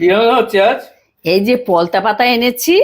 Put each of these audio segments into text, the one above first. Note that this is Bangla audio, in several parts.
কি রান্না হচ্ছে আজ? এই যে পলতা পাতা এনেছি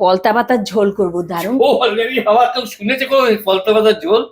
পলতা পাতার ঝোল করব দারুণ। ও অলরেডি আমার কেউ শুনেছে কো পলতা পাতার ঝোল?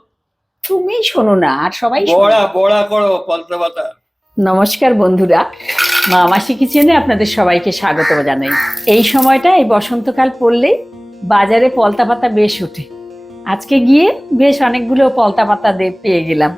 তুমি শোনো না আর সবাই বড়া বড়া করো পলতা পাতা। নমস্কার বন্ধুরা মা মাসি কিচেনে আপনাদের সবাইকে স্বাগত জানাই। এই সময়টা এই বসন্তকাল পড়লেই বাজারে পলতা পাতা বেশ ওঠে। আজকে গিয়ে বেশ অনেকগুলো পলতা পাতা পেয়ে গেলাম।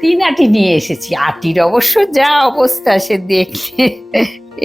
তিন আটি নিয়ে এসেছি আটির অবশ্য যা অবস্থা সে দেখলে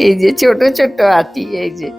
এই যে ছোট ছোট আটি, এই যে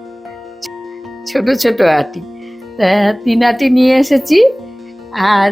ছোট ছোট আটি। তিন আটি নিয়ে এসেছি আর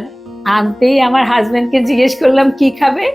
আনতেই আমার হাজবেন্ডকে জিজ্ঞেস করলাম, কি খাবে?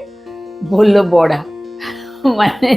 বলল, বড়া। মানে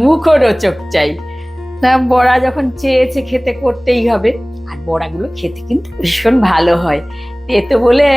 মুখরোচক চাই। তা বড়া যখন চেয়েছে খেতে করতেই হবে, আর বড়াগুলো খেতে কিন্তু ভীষণ ভালো হয়। তেতো বলে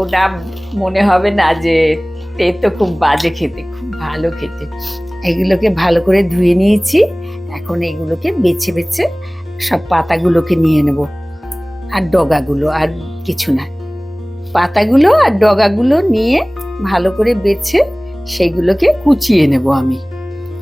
ওটা মনে হবে না যে তেতো খুব বাজে খেতে, খুব ভালো খেতে। এগুলোকে ভালো করে ধুয়ে নিয়েছি। এখন এগুলোকে বেছে বেছে সব পাতাগুলোকে নিয়ে নেব। আর ডগাগুলো আর কিছু না। পাতাগুলো আর ডগাগুলো নিয়ে ভালো করে বেছে সেগুলোকে কুচিয়ে নেব আমি।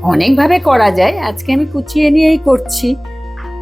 অনেকভাবে করা যায়। আজকে আমি কুচিয়ে নিয়েই করছি।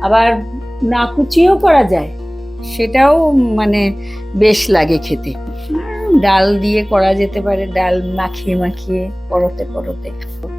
আবার না কুচিয়েও করা যায়। সেটাও মানে বেশ লাগে খেতে। ডাল দিয়ে করা যেতে পারে, ডাল মাখিয়ে মাখিয়ে, পরতে পরতে।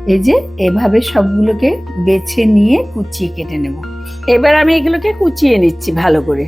এই যে, এভাবে সবগুলোকে বেছে নিয়ে কুচিয়ে কেটে নেব। এবার আমি এগুলোকে কুচিয়ে নিচ্ছি ভালো করে।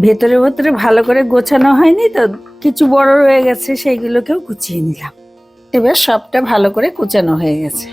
ভেতরে ভেতরে ভালো করে গোছানো হয়নি তো? কিছু বড় রয়ে গেছে, সেইগুলোকেও কুচিয়ে নিলাম। এবার সবটা ভালো করে কুচানো হয়ে গেছে।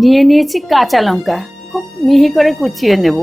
নিয়ে নিয়েছি কাঁচা লঙ্কা, খুব মিহি করে কুচিয়ে নেব।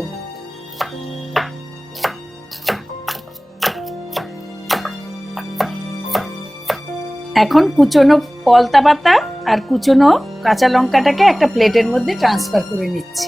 এখন কুচনো পলতা পাতা আর কুচনো কাঁচা লঙ্কাটাকে একটা প্লেটের মধ্যে ট্রান্সফার করে নিচ্ছি।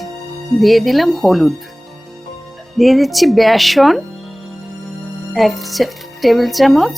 দিয়ে দিলাম হলুদ। দিয়ে দিচ্ছি বেসন, এক টেবিল চামচ,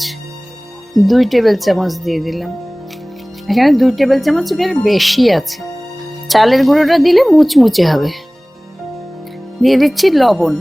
দুই টেবিল চামচ দিয়ে দিলাম। এখানে দুই টেবিল চামচের বেশি আছে। চালের গুঁড়োটা দিলে মুচমুচে হবে। দিয়ে দিচ্ছি লবণ।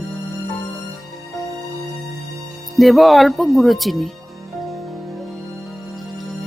দেব অল্প গুঁড়ো চিনি।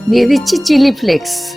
দিয়ে দিচ্ছি চিলি ফ্লেক্স।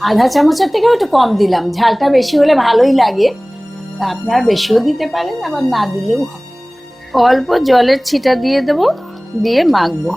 আধা চামচের থেকেও একটু কম দিলাম। ঝালটা বেশি হলে ভালোই লাগে। আপনারা বেশিও দিতে পারেন, আবার না দিলেও হবে। অল্প জলের ছিটা দিয়ে দেব। দিয়ে মাখবো।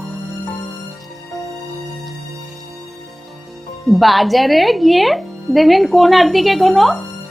বাজারে গিয়ে দেখবেন কোনার দিকে কোনো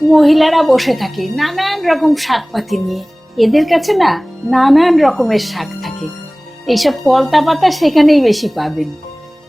মহিলারা বসে থাকে, নানান রকম শাকপাতি নিয়ে। এদের কাছে না নানান রকমের শাক থাকে। এইসব পলতা পাতা সেখানেই বেশি পাবেন।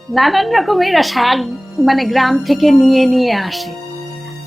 নানান রকমের শাক মানে গ্রাম থেকে নিয়ে নিয়ে আসে।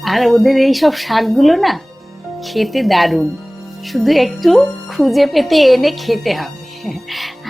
আর ওদের এইসব শাকগুলো না খেতে দারুণ। শুধু একটু খুঁজে পেতে এনে খেতে হবে।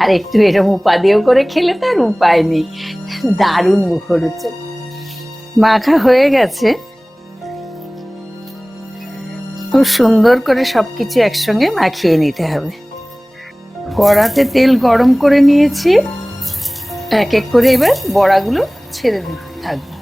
আর একটু এরম উপাদেয় করে খেলে তো আর উপায় নেই। দারুণ মুখরোচক। মাখা হয়ে গেছে। খুব সুন্দর করে সব কিছু একসঙ্গে মাখিয়ে নিতে হবে। কড়াতে তেল গরম করে নিয়েছি। এক এক করে এবার বড়াগুলো ছেড়ে দিতে থাকবে।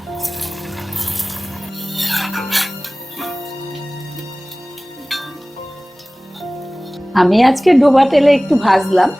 আমি আজকে ডোবা তেলে একটু ভাজলাম,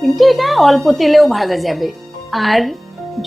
কিন্তু এটা অল্প তেলেও ভাজা যাবে। আর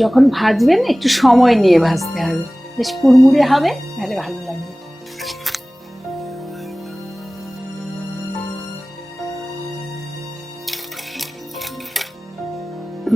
যখন ভাজবেন, একটু সময় নিয়ে ভাজতে হবে। বেশ কুড়মুড়ে হবে, তাহলে ভালো লাগবে।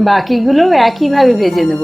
বাকিগুলো একইভাবে ভেজে নেব।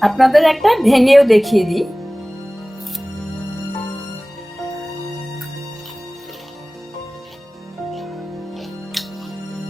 আপনাদের একটা ভেঙেও দেখিয়ে দিই।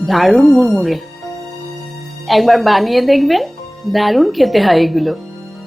দারুণ মুড়মুড়ে। একবার বানিয়ে দেখবেন, দারুণ খেতে হয় এগুলো।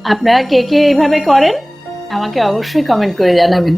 আপনারা কে কে এইভাবে করেন, আমাকে অবশ্যই কমেন্ট করে জানাবেন।